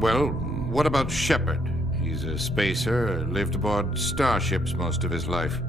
Well, what about Shepard? He's a spacer, lived aboard starships most of his life.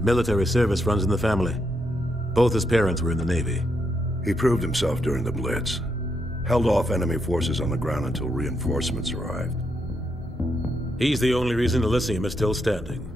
Military service runs in the family. Both his parents were in the Navy. He proved himself during the Blitz. Held off enemy forces on the ground until reinforcements arrived. He's the only reason Elysium is still standing.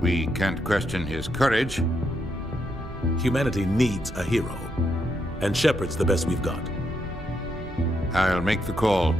We can't question his courage. Humanity needs a hero. And Shepard's the best we've got. I'll make the call.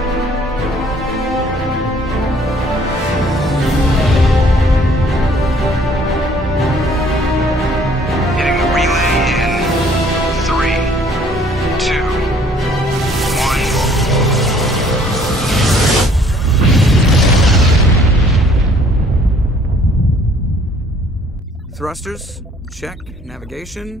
Check. Navigation,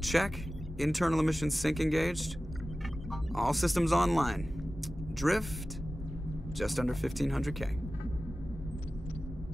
check. Internal emissions sync engaged. All systems online. Drift, just under 1500k.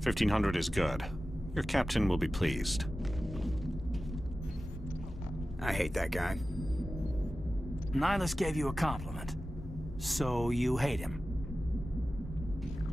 1500 is good. Your captain will be pleased. I hate that guy. Nihlus gave you a compliment. So you hate him.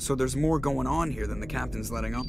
So there's more going on here than the captain's letting on.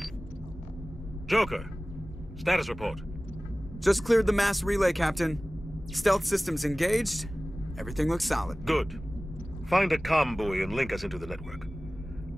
Joker, status report. Just cleared the mass relay, Captain. Stealth systems engaged. Everything looks solid. Good. Find a comm buoy and link us into the network.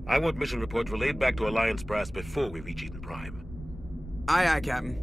I want mission reports relayed back to Alliance Brass before we reach Eden Prime. Aye, aye, Captain.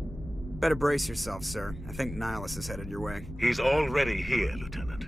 Better brace yourself, sir. I think Nihlus is headed your way. He's already here, Lieutenant.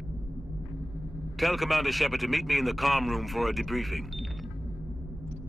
Tell Commander Shepard to meet me in the comm room for a debriefing.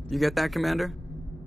You get that, Commander?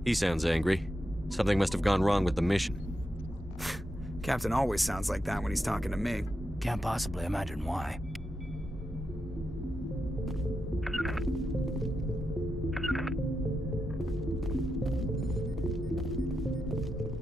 He sounds angry. Something must have gone wrong with the mission. Captain always sounds like that when he's talking to me. Can't possibly imagine why.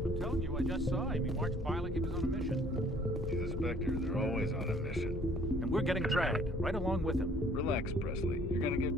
I'm telling you, I just saw him. He marched by like he was on a mission. He's a Spectre. They're always on a mission. And we're getting dragged, right along with him. Relax, Pressly. You're gonna get...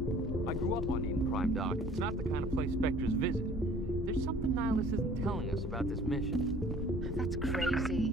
I grew up on Eden Prime, Doc. It's not the kind of place Spectres visit. There's something Nihlus isn't telling us about this mission. That's crazy.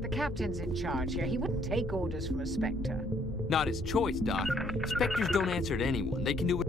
The captain's in charge here. He wouldn't take orders from a Spectre. Not his choice, Doc. Spectres don't answer to anyone. They can do it.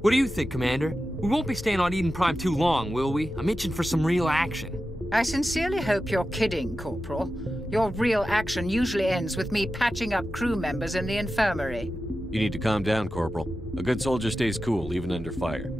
What do you think, Commander? We won't be staying on Eden Prime too long, will we? I'm itching for some real action. I sincerely hope you're kidding, Corporal. Your real action usually ends with me patching up crew members in the infirmary. You need to calm down, Corporal. A good soldier stays cool, even under fire.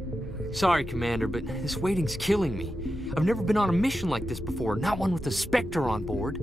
Sorry, Commander, but this waiting's killing me. I've never been on a mission like this before, not one with a Spectre on board.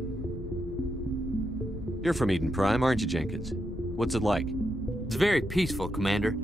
You're from Eden Prime, aren't you, Jenkins? What's it like? It's very peaceful, Commander.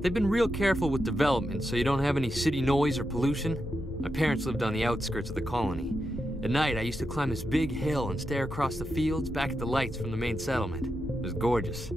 They've been real careful with development so you don't have any city noise or pollution. My parents lived on the outskirts of the colony. At night, I used to climb this big hill and stare across the fields back at the lights from the main settlement. It was gorgeous.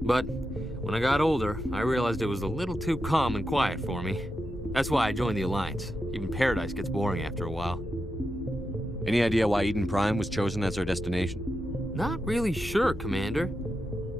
But when I got older, I realized it was a little too calm and quiet for me. That's why I joined the Alliance. Even Paradise gets boring after a while. Any idea why Eden Prime was chosen as our destination? Not really sure, Commander.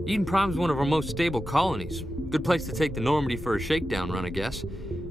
Eden Prime's one of our most stable colonies. Good place to take the Normandy for a shakedown run, I guess.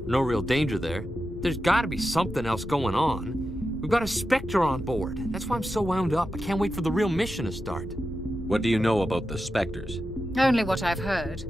No real danger there. There's gotta be something else going on. We've got a Spectre on board. That's why I'm so wound up. I can't wait for the real mission to start. What do you know about the Spectres? Only what I've heard.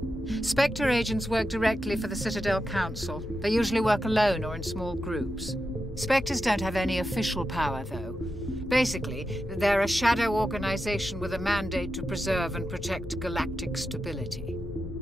Spectre agents work directly for the Citadel Council. They usually work alone or in small groups. Spectres don't have any official power, though. Basically, they're a shadow organization with a mandate to preserve and protect galactic stability.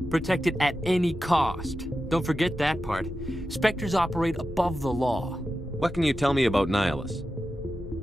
Protect it at any cost. Don't forget that part. Spectres operate above the law. What can you tell me about Nihlus?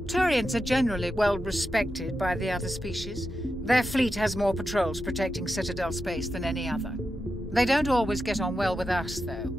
Turians are generally well respected by the other species. Their fleet has more patrols protecting Citadel space than any other. They don't always get on well with us, though.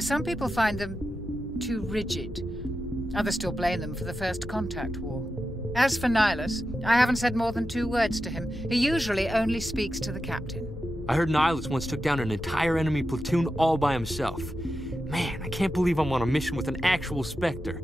Some people find them too rigid. Others still blame them for the First Contact War. As for Nihlus, I haven't said more than two words to him. He usually only speaks to the captain. I heard Nihlus once took down an entire enemy platoon all by himself. Man, I can't believe I'm on a mission with an actual Spectre.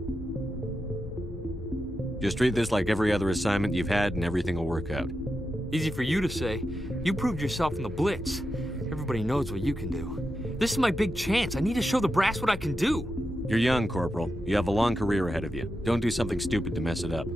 Just treat this like every other assignment you've had and everything will work out. Easy for you to say. You proved yourself in the Blitz. Everybody knows what you can do. This is my big chance. I need to show the brass what I can do. You're young, Corporal. You have a long career ahead of you. Don't do something stupid to mess it up.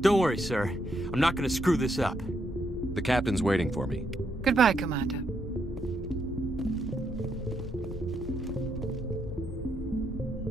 Don't worry, sir. I'm not gonna screw this up. The captain's waiting for me. Goodbye, Commander.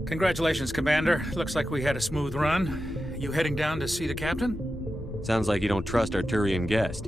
Congratulations, Commander. Looks like we had a smooth run. You heading down to see the captain? Sounds like you don't trust our Turian guest.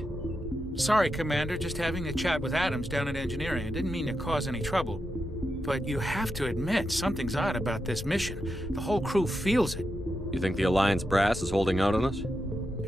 Sorry, Commander. Just having a chat with Adams down at engineering. I didn't mean to cause any trouble. But you have to admit, something's odd about this mission. The whole crew feels it. You think the Alliance brass is holding out on us?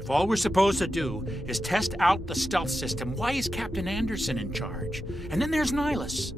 If all we're supposed to do is test out the stealth system, why is Captain Anderson in charge? And then there's Nihlus.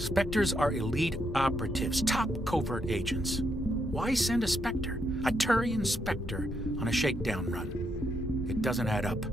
Spectres are elite operatives, top covert agents. Why send a Spectre, a Turian Spectre, on a shakedown run? It doesn't add up.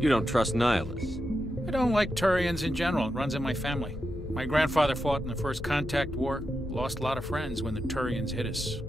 You don't trust Nihlus? I don't like Turians in general. It runs in my family. My grandfather fought in the First Contact War, lost a lot of friends when the Turians hit us.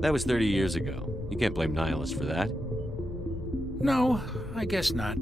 That was 30 years ago. You can't blame Nihlus for that. No, I guess not.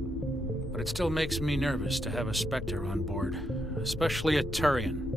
But it still makes me nervous to have a Spectre on board, especially a Turian.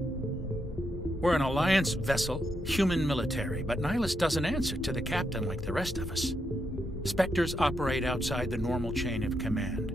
We're an Alliance vessel, human military, but Nihlus doesn't answer to the captain like the rest of us. Spectres operate outside the normal chain of command.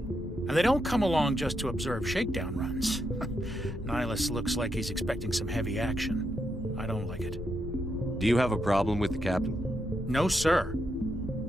And they don't come along just to observe shakedown runs. Nihlus looks like he's expecting some heavy action. I don't like it. Do you have a problem with the captain? No, sir.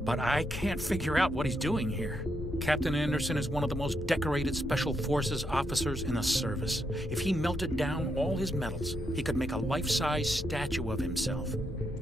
But I can't figure out what he's doing here. Captain Anderson is one of the most decorated Special Forces officers in the service. If he melted down all his medals, he could make a life-size statue of himself.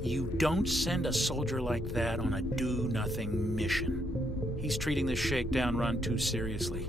You don't send a soldier like that on a do-nothing mission. He's treating this shakedown run too seriously.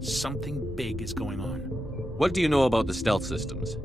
Something big is going on. What do you know about the stealth systems?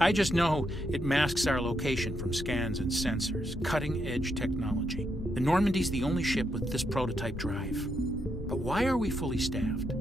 I just know it masks our location from scans and sensors. Cutting edge technology. The Normandy's the only ship with this prototype drive. But why are we fully staffed?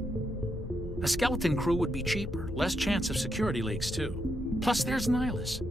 A skeleton crew would be cheaper, less chance of security leaks, too. Plus, there's Nihlus.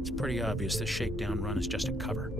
It's pretty obvious this shakedown run is just a cover.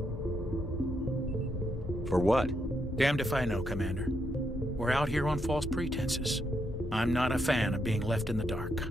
For what? Damned if I know, Commander. We're out here on false pretenses. I'm not a fan of being left in the dark.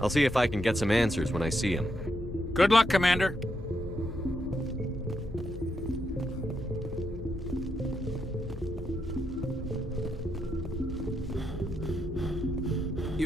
I'll see if I can get some answers when I see him. Good luck, Commander.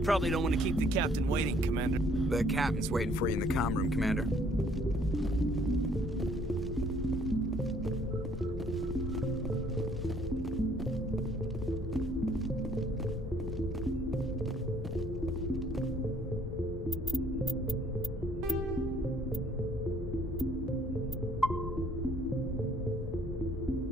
You probably don't want to keep the captain waiting, Commander. The captain's waiting for you in the comm room, Commander.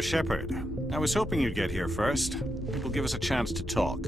Commander Shepard, I was hoping you'd get here first. It will give us a chance to talk.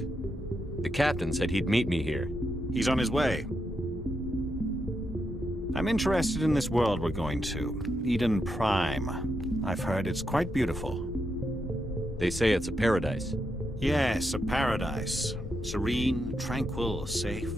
The captain said he'd meet me here. He's on his way. I'm interested in this world we're going to, Eden Prime. I've heard it's quite beautiful. They say it's a paradise. Yes, a paradise. Serene, tranquil, safe.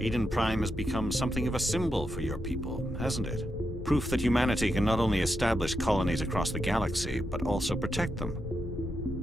Eden Prime has become something of a symbol for your people, hasn't it? Proof that humanity can not only establish colonies across the galaxy, but also protect them.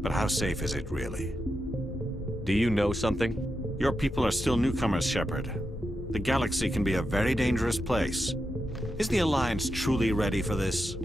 But how safe is it, really? Do you know something? Your people are still newcomers, Shepard. The galaxy can be a very dangerous place. Is the Alliance truly ready for this?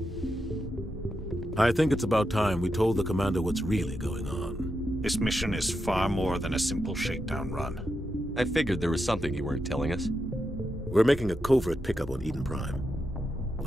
I think it's about time we told the Commander what's really going on. This mission is far more than a simple shakedown run. I figured there was something you weren't telling us. We're making a covert pickup on Eden Prime.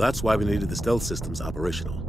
That's why we needed the stealth systems operational.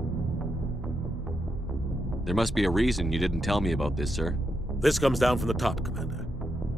There must be a reason you didn't tell me about this, sir. This comes down from the top, Commander.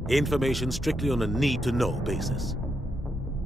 Information strictly on a need-to-know basis.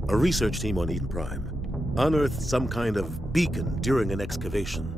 A research team on Eden Prime unearthed some kind of beacon during an excavation.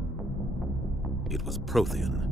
It was Prothean.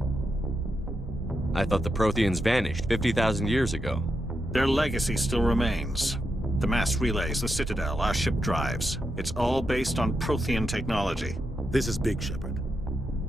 I thought the Protheans vanished 50,000 years ago. Their legacy still remains. The mass relays, the Citadel, our ship drives. It's all based on Prothean technology. This is big, Shepard.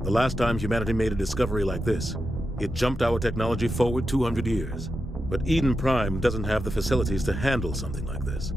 The last time humanity made a discovery like this, it jumped our technology forward 200 years. But Eden Prime doesn't have the facilities to handle something like this.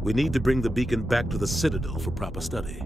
We need to bring the beacon back to the Citadel for proper study.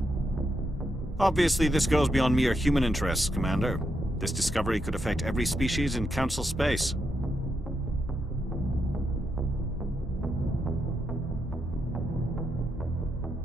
Obviously, this goes beyond mere human interests, Commander. This discovery could affect every species in Council space.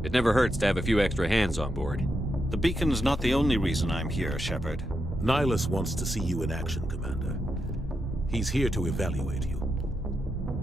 It never hurts to have a few extra hands on board. The beacon's not the only reason I'm here, Shepard. Nihlus wants to see you in action, Commander. He's here to evaluate you.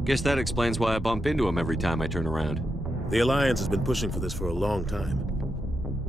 Guess that explains why I bump into him every time I turn around. The Alliance has been pushing for this for a long time.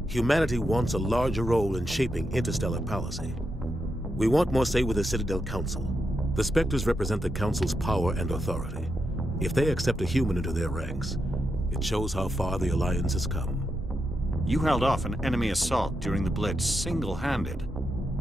Humanity wants a larger role in shaping interstellar policy. We want more say with the Citadel Council. The Spectres represent the Council's power and authority. If they accept a human into their ranks, it shows how far the Alliance has come. You held off an enemy assault during the Blitz single-handed.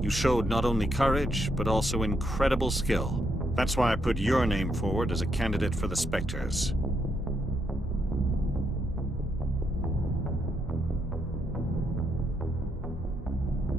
You showed not only courage, but also incredible skill. That's why I put your name forward as a candidate for the Spectres.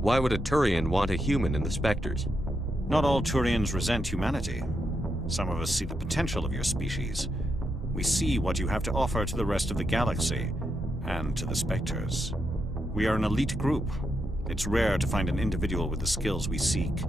Why would a Turian want a human in the Spectres? Not all Turians resent humanity. Some of us see the potential of your species. We see what you have to offer to the rest of the galaxy, and to the Spectres. We are an elite group. It's rare to find an individual with the skills we seek.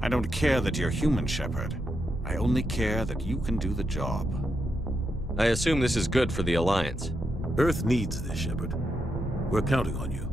I don't care that you're human, Shepard. I only care that you can do the job. I assume this is good for the Alliance. Earth needs this, Shepard. We're counting on you.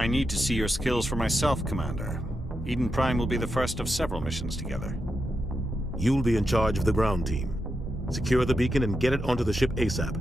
I need to see your skills for myself, Commander. Eden Prime will be the first of several missions together. You'll be in charge of the ground team. Secure the beacon and get it onto the ship ASAP.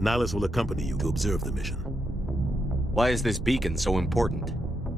Nihlus will accompany you to observe the mission. Why is this beacon so important?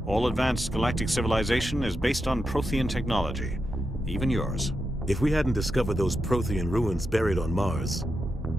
All advanced galactic civilization is based on Prothean technology. Even yours. If we hadn't discovered those Prothean ruins buried on Mars,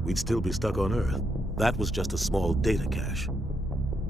we'd still be stuck on Earth. That was just a small data cache.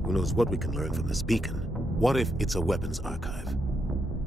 Who knows what we can learn from this beacon? What if it's a weapons archive?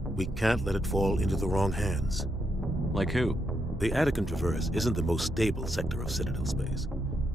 We can't let it fall into the wrong hands. Like who? The Attican Traverse isn't the most stable sector of Citadel space.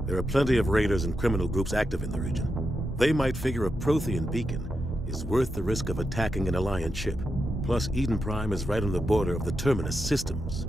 There are plenty of raiders and criminal groups active in the region. They might figure a Prothean beacon is worth the risk of attacking an Alliance ship. Plus, Eden Prime is right on the border of the Terminus systems.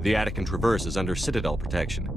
The Attican Traverse is under Citadel protection.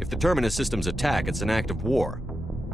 If the Terminus systems attack, it's an act of war.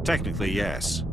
Technically, yes.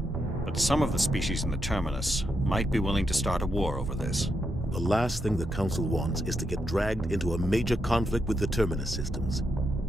But some of the species in the Terminus might be willing to start a war over this. The last thing the Council wants is to get dragged into a major conflict with the Terminus systems.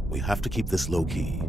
We have to keep this low-key.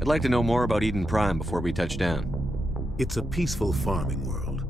I'd like to know more about Eden Prime before we touch down. It's a peaceful farming world,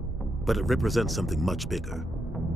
but it represents something much bigger.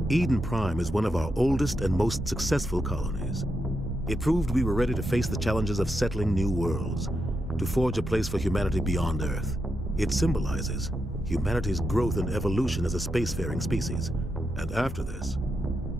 Eden Prime is one of our oldest and most successful colonies. It proved we were ready to face the challenges of settling new worlds, to forge a place for humanity beyond Earth. It symbolizes humanity's growth and evolution as a spacefaring species. And after this,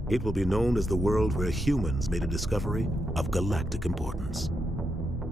it will be known as the world where humans made a discovery of galactic importance.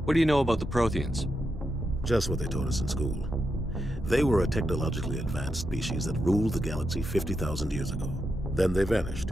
What do you know about the Protheans? Just what they taught us in school. They were a technologically advanced species that ruled the galaxy 50,000 years ago. Then they vanished.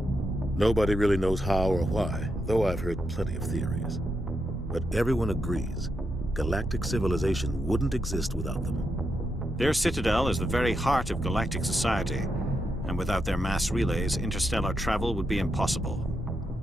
Nobody really knows how or why, though I've heard plenty of theories. But everyone agrees galactic civilization wouldn't exist without them. Their citadel is the very heart of galactic society, and without their mass relays, interstellar travel would be impossible.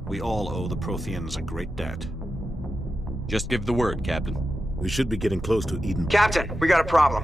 We all owe the Protheans a great debt. Just give the word, Captain. We should be getting close to Eden. Captain, we got a problem.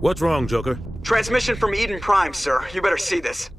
What's wrong, Joker? Transmission from Eden Prime, sir. You better see this.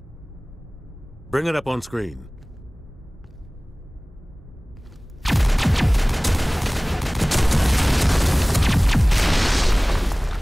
Bring it up on screen.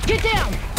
Get down!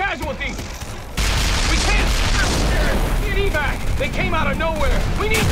Casualties. We can't get evac. They came out of nowhere. We need.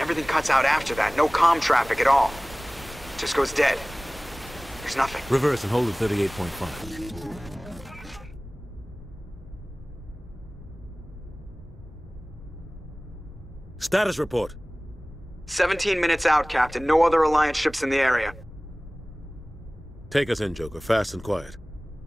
Everything cuts out after that. No comm traffic at all. Just goes dead. There's nothing. Reverse and hold at 38.5. Status report. 17 minutes out, Captain. No other Alliance ships in the area. Take us in, Joker, fast and quiet.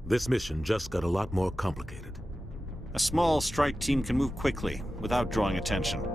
This mission just got a lot more complicated. A small strike team can move quickly, without drawing attention.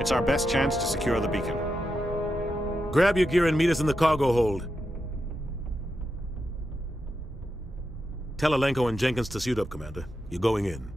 It's our best chance to secure the beacon. Grab your gear and meet us in the cargo hold. Tell Alenko and Jenkins to suit up, Commander. You're going in.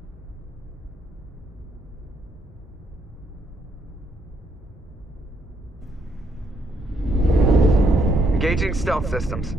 Engaging stealth systems.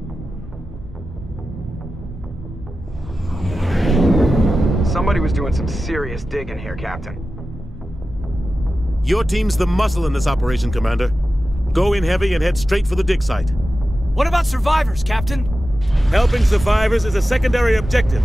Somebody was doing some serious digging here, Captain. Your team's the muscle in this operation, Commander. Go in heavy and head straight for the dig site. What about survivors, Captain? Helping survivors is a secondary objective.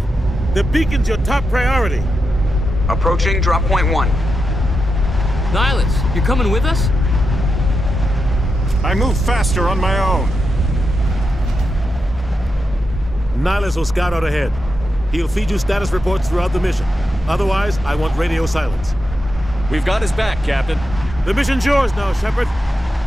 The beacon's your top priority. Approaching drop point one. Nihlus, you coming with us? I move faster on my own. Nihlus will scout out ahead. He'll feed you status reports throughout the mission. Otherwise, I want radio silence. We've got his back, Captain. The mission's yours now, Shepard.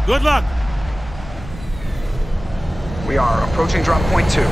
Good luck. We are approaching drop point two.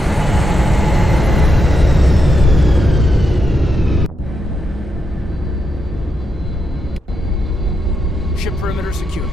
Ship perimeter secure,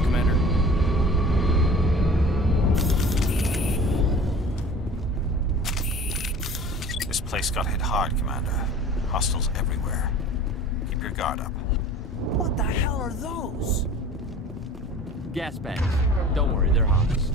place got hit hard, Commander. Hostiles everywhere. Keep your guard up. What the hell are those? Gas bags. Don't worry, they're harmless.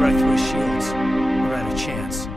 Right through his shields. Never had a chance.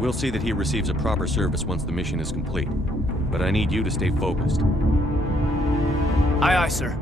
We'll see that he receives a proper service once the mission is complete. But I need you to stay focused. Aye, aye, sir.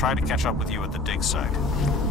Try to catch up with you at the dig site.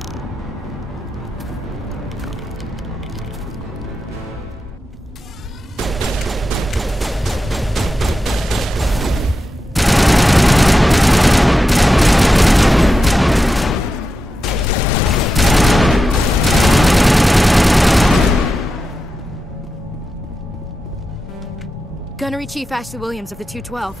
Chief Ashley Williams of the 212.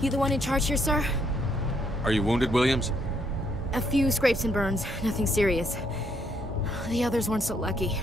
You the one in charge here, sir? Are you wounded, Williams? A few scrapes and burns, nothing serious. The others weren't so lucky.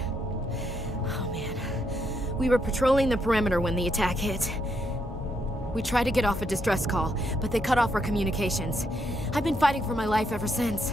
Oh man. We were patrolling the perimeter when the attack hit. We tried to get off a distress call, but they cut off our communications. I've been fighting for my life ever since.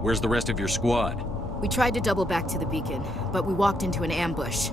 Where's the rest of your squad? We tried to double back to the beacon, but we walked into an ambush.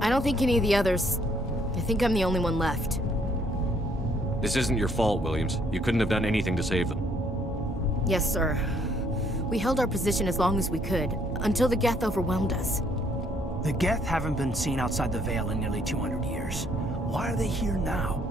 I don't think any of the others... I think I'm the only one left. This isn't your fault, Williams. You couldn't have done anything to save them. Yes, sir. We held our position as long as we could, until the Geth overwhelmed us. The Geth haven't been seen outside the Veil in nearly 200 years. Why are they here now?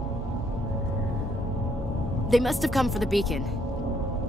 They must have come for the beacon.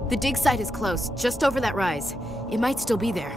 The dig site is close, just over that rise. It might still be there.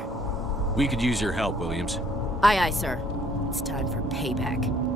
We could use your help, Williams. Aye, aye, sir. It's time for payback.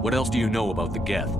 What else do you know about the Geth?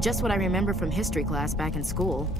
Just what I remember from history class back in school.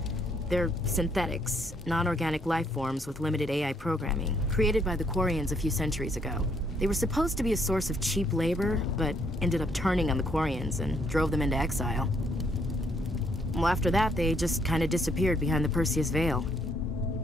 They're synthetics, non-organic life forms with limited AI programming, created by the Quarians a few centuries ago. They were supposed to be a source of cheap labor, but ended up turning on the Quarians and drove them into exile. Well, after that, they just kind of disappeared behind the Perseus Veil.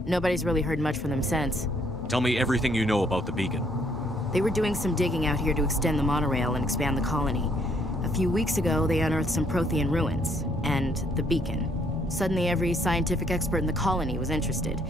Nobody's really heard much from them since. Tell me everything you know about the beacon. They were doing some digging out here to extend the monorail and expand the colony. A few weeks ago, they unearthed some Prothean ruins, and the beacon. Suddenly, every scientific expert in the colony was interested.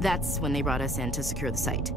That's when they brought us in to secure the site.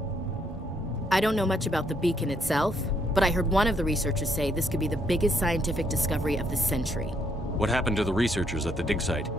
I don't know much about the beacon itself, but I heard one of the researchers say this could be the biggest scientific discovery of the century. What happened to the researchers at the dig site?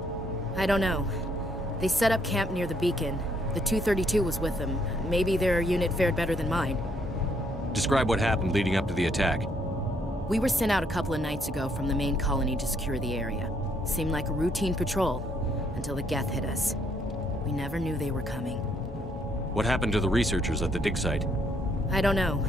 I don't know. They set up camp near the beacon. The 232 was with them. Maybe their unit fared better than mine. Describe what happened leading up to the attack. We were sent out a couple of nights ago from the main colony to secure the area. Seemed like a routine patrol, until the Geth hit us. We never knew they were coming. What happened to the researchers at the dig site? I don't know.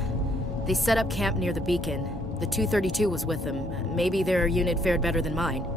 They set up camp near the beacon. The 232 was with them. Maybe their unit fared better than mine.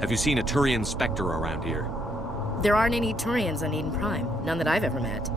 Have you seen a Turian Spectre around here? There aren't any Turians on Eden Prime. None that I've ever met.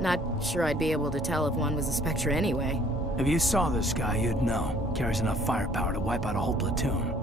Not sure I'd be able to tell if one was a Spectre anyway. If you saw this guy, you'd know. Carries enough firepower to wipe out a whole platoon.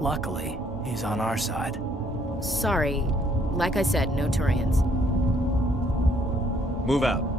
Luckily, he's on our side. Sorry. Like I said, no Turians. Move out.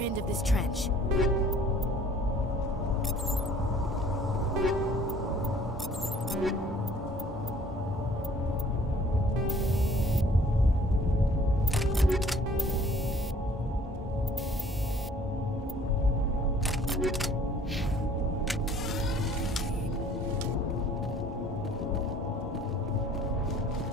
End of this trench.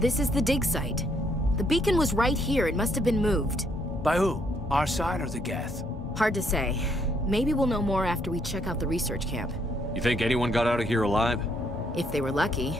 This is the dig site. The beacon was right here. It must have been moved. By who? Our side or the Geth? Hard to say. Maybe we'll know more after we check out the research camp. You think anyone got out of here alive? If they were lucky.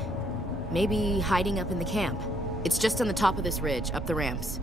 Maybe hiding up in the camp. It's just on the top of this ridge, up the ramps.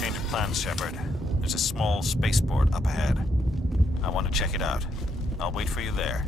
Change of plans, Shepard. There's a small spaceport up ahead. I want to check it out. I'll wait for you there.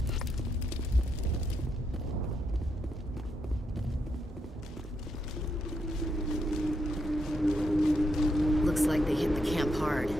Looks like they hit the camp hard.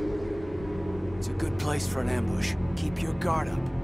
It's a good place for an ambush. Keep your guard up.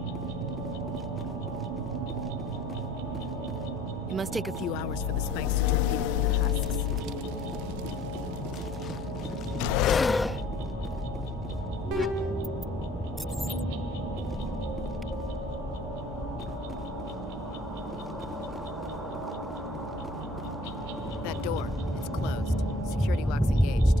Door, it's closed. Security lock's engaged.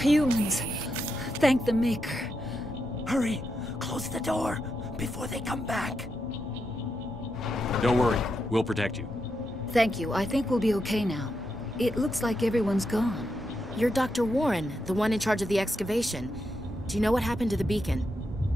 Humans. Thank the Maker. Hurry! Close the door before they come back. Don't worry, we'll protect you. Thank you. I think we'll be okay now. It looks like everyone's gone. You're Dr. Warren, the one in charge of the excavation. Do you know what happened to the beacon?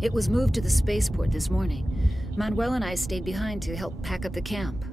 It was moved to the spaceport this morning. Manuel and I stayed behind to help pack up the camp.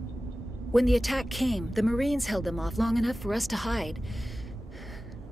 When the attack came, the Marines held them off long enough for us to hide.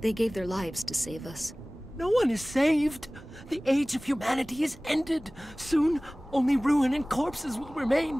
They gave their lives to save us. No one is saved. The age of humanity is ended. Soon, only ruin and corpses will remain.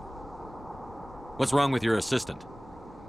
What's wrong with your assistant?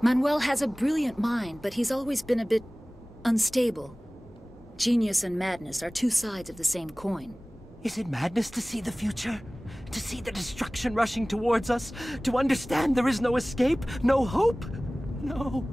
Manuel has a brilliant mind, but he's always been a bit unstable. Genius and madness are two sides of the same coin. Is it madness to see the future? To see the destruction rushing towards us? To understand there is no escape? No hope? No.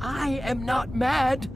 I am not mad.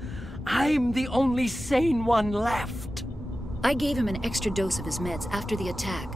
I'm the only sane one left. I gave him an extra dose of his meds after the attack.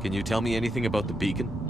Can you tell me anything about the beacon?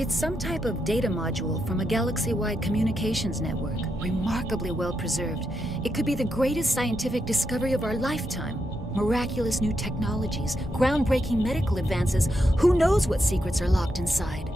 It's some type of data module from a galaxy-wide communications network, remarkably well preserved. It could be the greatest scientific discovery of our lifetime. Miraculous new technologies, groundbreaking medical advances. Who knows what secrets are locked inside?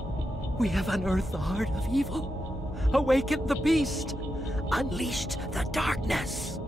We have unearthed the heart of evil, awakened the beast, unleashed the darkness.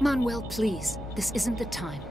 Manuel, please. This isn't the time.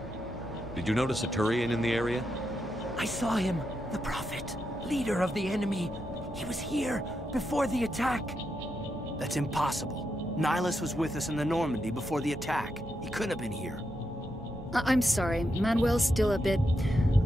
Did you notice a Turian in the area? I saw him, the Prophet, leader of the enemy. He was here before the attack. That's impossible. Nihlus was with us in the Normandy before the attack. He couldn't have been here. I I'm sorry. Manuel's still a bit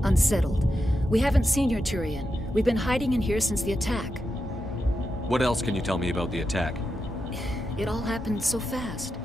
unsettled. We haven't seen your Turian. We've been hiding in here since the attack. What else can you tell me about the attack? It all happened so fast.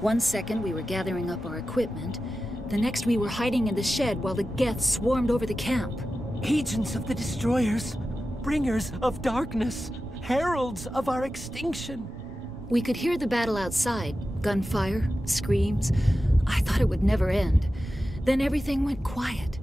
One second we were gathering up our equipment, the next we were hiding in the shed while the Geth swarmed over the camp. Agents of the Destroyers, bringers of darkness, heralds of our extinction. We could hear the battle outside gunfire, screams. I thought it would never end. Then everything went quiet.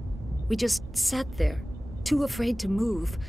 We just sat there, too afraid to move,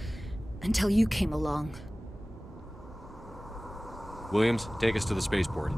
until you came along. Williams, take us to the spaceport.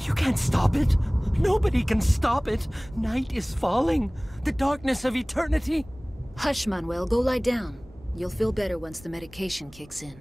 You can't stop it. Nobody can stop it. Night is falling. The darkness of eternity. Hush, Manuel. Go lie down. You'll feel better once the medication kicks in.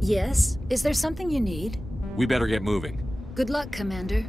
Yes? Is there something you need? We better get moving. Good luck, Commander.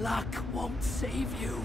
Luck won't save you.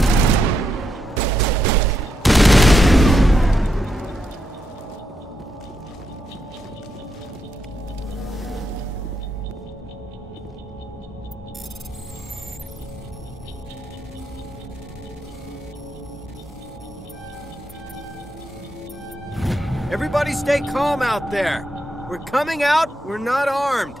Everybody stay calm out there. We're coming out, we're not armed.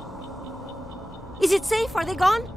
Is it safe? Are they gone?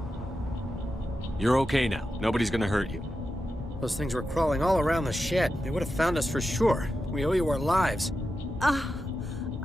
You're okay now. Nobody's gonna hurt you. Those things were crawling all around the shed. They would have found us for sure. We owe you our lives. Ah,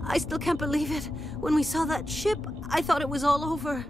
I still can't believe it. When we saw that ship, I thought it was all over.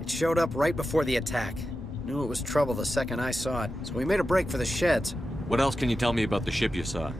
It showed up right before the attack. Knew it was trouble the second I saw it, so we made a break for the sheds. What else can you tell me about the ship you saw?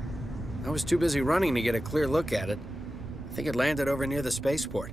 I was too busy running to get a clear look at it. I think it landed over near the spaceport.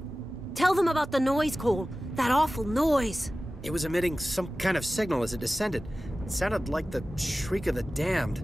Tell them about the noise, Cole. That awful noise. It was emitting some kind of signal as it descended. It sounded like the shriek of the damned.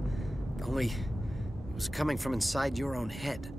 Only, it was coming from inside your own head.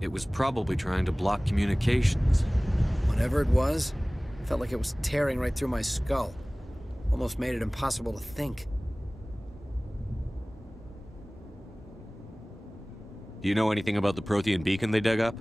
It was probably trying to block communications. Whatever it was, it felt like it was tearing right through my skull. Almost made it impossible to think. Do you know anything about the Prothean beacon they dug up?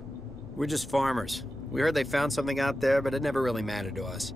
We're just farmers. We heard they found something out there, but it never really mattered to us.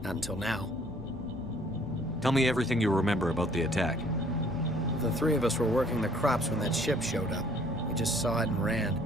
Not until now. Tell me everything you remember about the attack. The three of us were working the crops when that ship showed up. We just saw it and ran.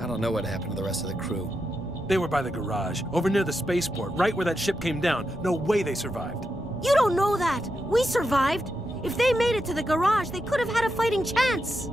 I don't know what happened to the rest of the crew. They were by the garage, over near the spaceport, right where that ship came down. No way they survived. You don't know that. We survived. If they made it to the garage, they could have had a fighting chance.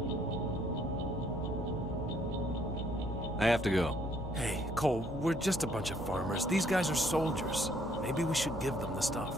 I have to go. Hey, Cole, we're just a bunch of farmers. These guys are soldiers. Maybe we should give them the stuff.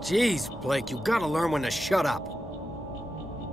Jeez, Blake, you gotta learn when to shut up.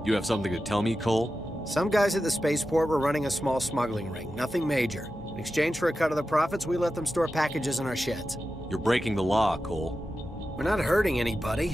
You have something to tell me, Cole? Some guys at the spaceport were running a small smuggling ring, nothing major. In exchange for a cut of the profits, we let them store packages in our sheds. You're breaking the law, Cole. We're not hurting anybody.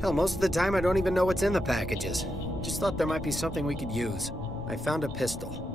Hell, most of the time I don't even know what's in the packages. Just thought there might be something we could use. I found a pistol.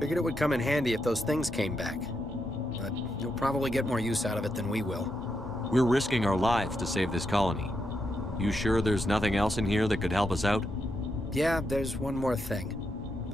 Figured it would come in handy if those things came back. But you'll probably get more use out of it than we will. We're risking our lives to save this colony. You sure there's nothing else in here that could help us out? Yeah, there's one more thing.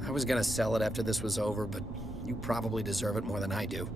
I was gonna sell it after this was over, but you probably deserve it more than I do.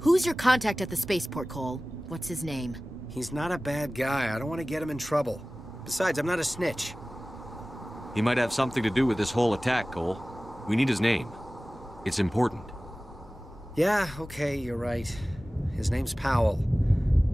Who's your contact at the spaceport, Cole? What's his name? He's not a bad guy. I don't want to get him in trouble. Besides, I'm not a snitch. He might have something to do with this whole attack, Cole. We need his name. It's important. Yeah, okay, you're right. His name's Powell.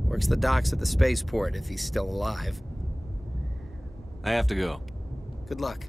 Works the docks at the spaceport, if he's still alive. I have to go. Good luck.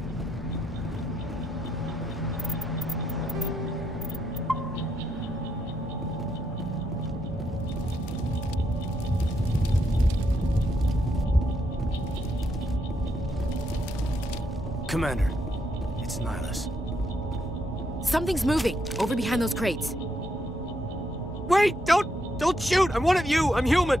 Something's moving, over behind those crates. Wait! Don't... don't shoot! I'm one of you! I'm human!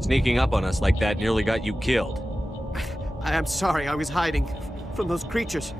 Sneaking up on us like that nearly got you killed. I am sorry, I was hiding from those creatures.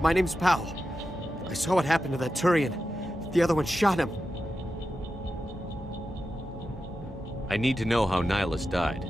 My name's Powell. I saw what happened to that Turian. The other one shot him. I need to know how Nihlus died.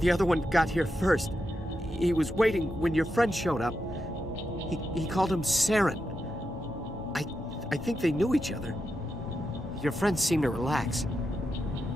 The other one got here first. He was waiting when your friend showed up. He, he called him Saren. I, I think they knew each other. Your friend seemed to relax.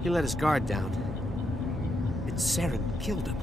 He let his guard down. And Saren killed him.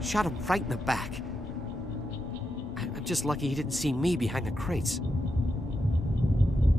Shot him right in the back. I- I'm just lucky he didn't see me behind the crates.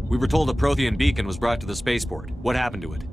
We were told a Prothean beacon was brought to the spaceport. What happened to it?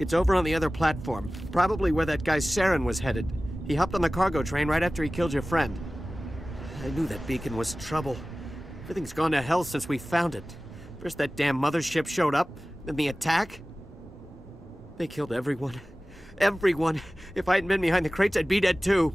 It's over on the other platform, probably where that guy Saren was headed. He hopped on the cargo train right after he killed your friend. I knew that beacon was trouble. Everything's gone to hell since we found it. First that damn mothership showed up, then the attack. They killed everyone. Everyone. If I hadn't been behind the crates, I'd be dead too.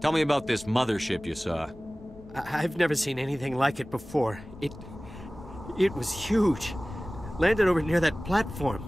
Tell me about this mothership you saw. I- I've never seen anything like it before. It. It was huge. Landed over near that platform.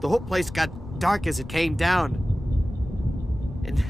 The whole place got dark as it came down. And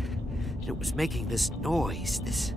it was making this noise, this.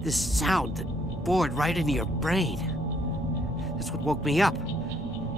this sound that bored right into your brain. That's what woke me up.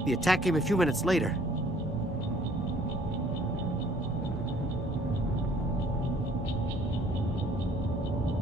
The attack came a few minutes later.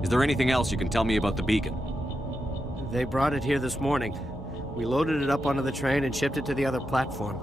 Is there anything else you can tell me about the beacon? They brought it here this morning. We loaded it up onto the train and shipped it to the other platform.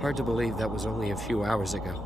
Hard to believe that was only a few hours ago.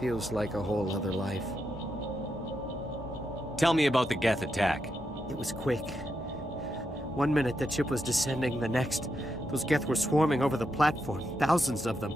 Feels like a whole other life. Tell me about the Geth attack. It was quick. One minute the ship was descending, the next, those Geth were swarming over the platform, thousands of them.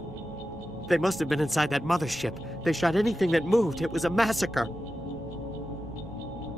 They must have been inside that mothership. They shot anything that moved. It was a massacre.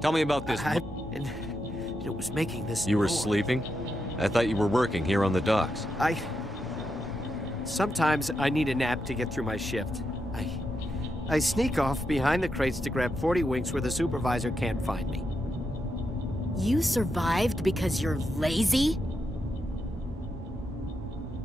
Tell me about this. I, and it was making this. You were sleeping? I thought you were working here on the docks. I. Sometimes I need a nap to get through my shift. I. I sneak off behind the crates to grab 40 winks where the supervisor can't find me. You survived because you're lazy?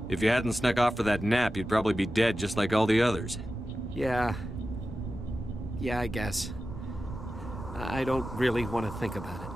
If you hadn't snuck off for that nap, you'd probably be dead just like all the others. Yeah. Yeah, I guess. I don't really want to think about it.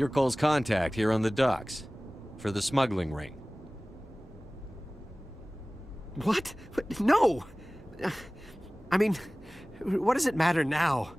You're Cole's contact here on the docks. For the smuggling ring. What? No! I mean, what does it matter now?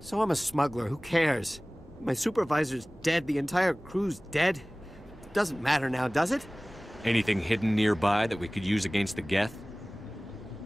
So I'm a smuggler, who cares? My supervisor's dead, the entire crew's dead. Doesn't matter now, does it? Anything hidden nearby that we could use against the Geth?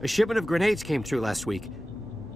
A shipment of grenades came through last week.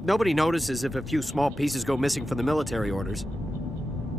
Nobody notices if a few small pieces go missing from the military orders.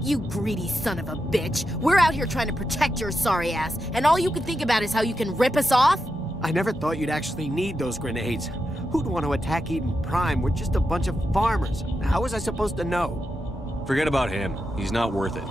You greedy son of a bitch. We're out here trying to protect your sorry ass, and all you can think about is how you can rip us off? I never thought you'd actually need those grenades. Who'd want to attack Eden Prime? We're just a bunch of farmers. How was I supposed to know? Forget about him. He's not worth it.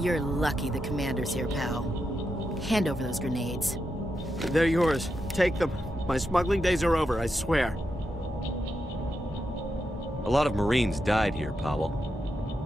You're lucky the commander's here, pal. Hand over those grenades. They're yours. Take them. My smuggling days are over, I swear. A lot of Marines died here, Powell.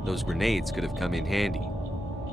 Those grenades could have come in handy.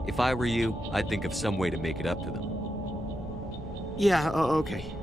If I were you, I'd think of some way to make it up to them. Yeah, okay.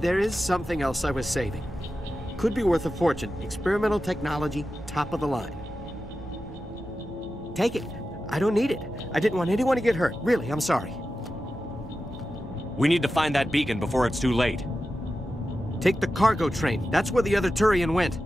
There is something else I was saving. Could be worth a fortune. Experimental technology, top of the line. Take it. I don't need it. I didn't want anyone to get hurt. Really, I'm sorry. We need to find that beacon before it's too late. Take the cargo train. That's where the other Turian went.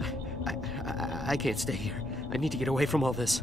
I, I, I can't stay here. I need to get away from all this.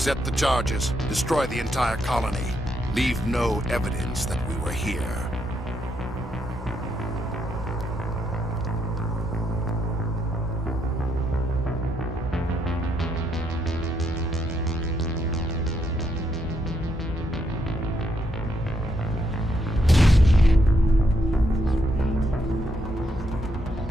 Set the charges. Destroy the entire colony. Leave no evidence that we were here.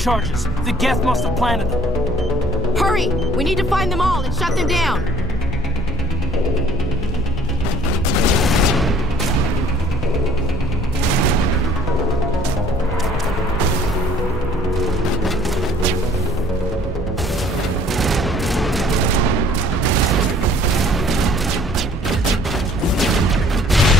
Charges. The Geth must have planted them. Hurry! We need to find them all and shut them down.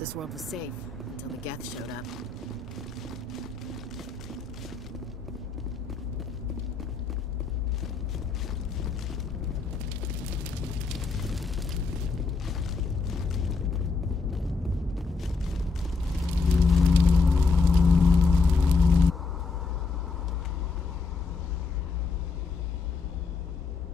This world was safe until the Geth showed up.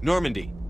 Normandy,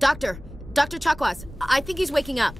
Doctor! Dr. Chakwas, I think he's waking up.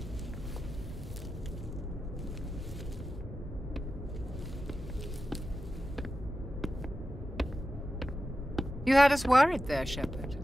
You had us worried there, Shepard.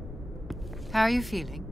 How are you feeling?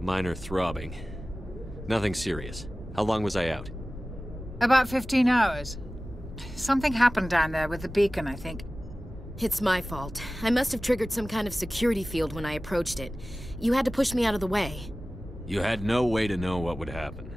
Minor throbbing. Nothing serious. How long was I out? About 15 hours. Something happened down there with the beacon, I think. It's my fault. I must have triggered some kind of security field when I approached it. You had to push me out of the way. You had no way to know what would happen.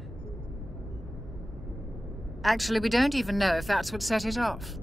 Actually, we don't even know if that's what set it off.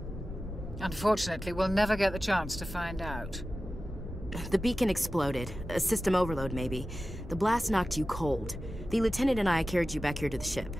Unfortunately, we'll never get the chance to find out. The beacon exploded. A system overload, maybe. The blast knocked you cold. The lieutenant and I carried you back here to the ship.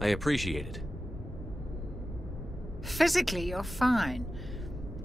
I appreciate it. Physically, you're fine.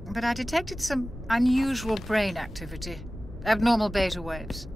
But I detected some unusual brain activity, abnormal beta waves.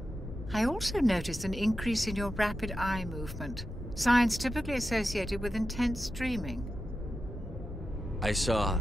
I also noticed an increase in your rapid eye movement, signs typically associated with intense dreaming. I saw...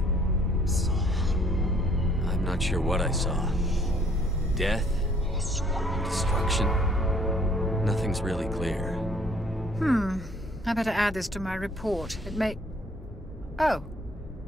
I'm not sure what I saw. Death? Destruction? Nothing's really clear. Hmm. I better add this to my report. It may. Oh,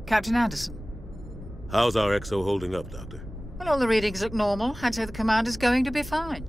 Captain Anderson. How's our XO holding up, Doctor? Well, all the readings look normal. I'd say the commander's going to be fine.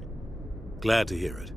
Glad to hear it.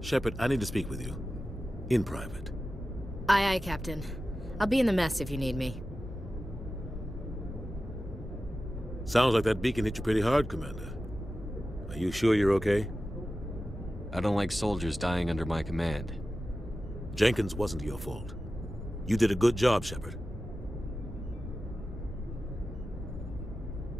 Shepard, I need to speak with you. In private. Aye, aye, Captain. I'll be in the mess if you need me. Sounds like that beacon hit you pretty hard, Commander. Are you sure you're okay? I don't like soldiers dying under my command. Jenkins wasn't your fault. You did a good job, Shepard.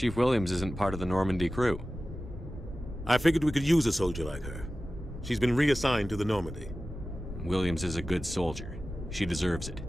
Chief Williams isn't part of the Normandy crew. I figured we could use a soldier like her. She's been reassigned to the Normandy. Williams is a good soldier. She deserves it.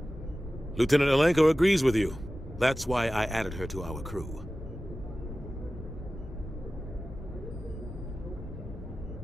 Lieutenant Alenko agrees with you. That's why I added her to our crew.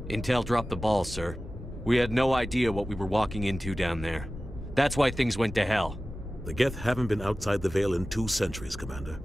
Intel dropped the ball, sir. We had no idea what we were walking into down there. That's why things went to hell. The Geth haven't been outside the Veil in two centuries, Commander.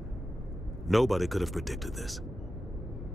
Nobody could have predicted this.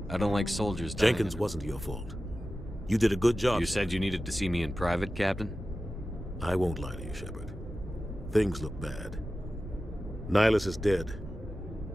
I don't like soldiers dying Jenkins wasn't your fault. You did a good job. You said you needed to see me in private, Captain? I won't lie to you, Shepard. Things look bad. Nihlus is dead.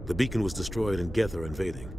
The beacon was destroyed and Geth are invading.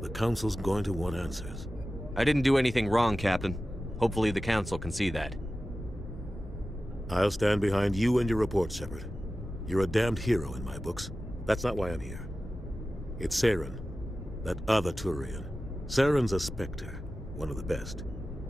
The Council's going to want answers. I didn't do anything wrong, Captain. Hopefully the Council can see that. I'll stand behind you and your report, Shepard. You're a damned hero in my books. That's not why I'm here. It's Saren, that other Turian. Saren's a Spectre, one of the best,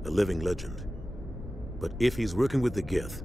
a living legend. But if he's working with the Geth,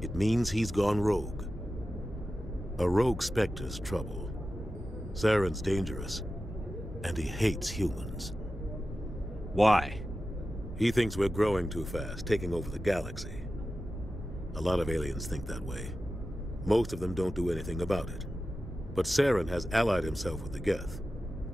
it means he's gone rogue. A rogue Spectre's trouble. Saren's dangerous, and he hates humans. Why? He thinks we're growing too fast, taking over the galaxy. A lot of aliens think that way. Most of them don't do anything about it. But Saren has allied himself with the Geth.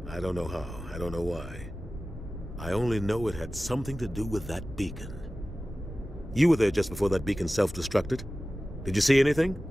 I don't know how, I don't know why. I only know it had something to do with that beacon. You were there just before that beacon self-destructed. Did you see anything?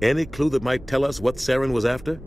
Any clue that might tell us what Saren was after?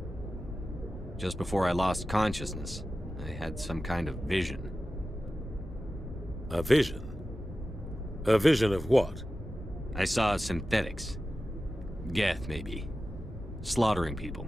Just before I lost consciousness, I had some kind of vision. A vision? A vision of what? I saw synthetics. Geth, maybe. Slaughtering people.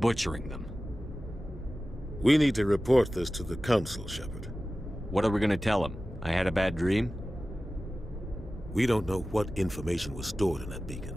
Butchering them. We need to report this to the Council, Shepard. What are we gonna tell them? I had a bad dream? We don't know what information was stored in that beacon.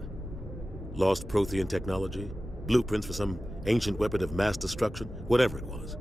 Lost Prothean technology? Blueprints for some ancient weapon of mass destruction? Whatever it was.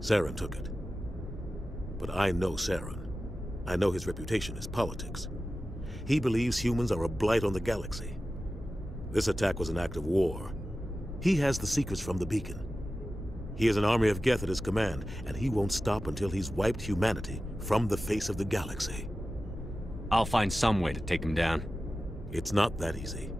Saren took it. But I know Saren. I know his reputation is politics. He believes humans are a blight on the galaxy. This attack was an act of war. He has the secrets from the beacon. He has an army of Geth at his command, and he won't stop until he's wiped humanity from the face of the galaxy. I'll find some way to take him down. It's not that easy.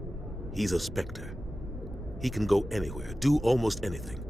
He's a Spectre. He can go anywhere, do almost anything.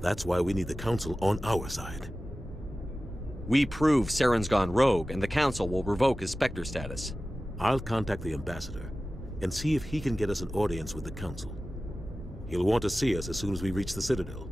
That's why we need the Council on our side. We prove Saren's gone rogue, and the Council will revoke his Spectre status. I'll contact the Ambassador and see if he can get us an audience with the Council. He'll want to see us as soon as we reach the Citadel.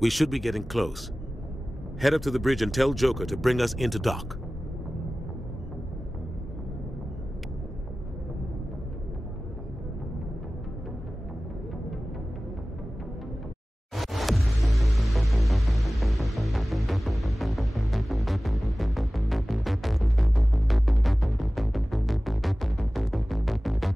We should be getting close. Head up to the bridge and tell Joker to bring us into dock.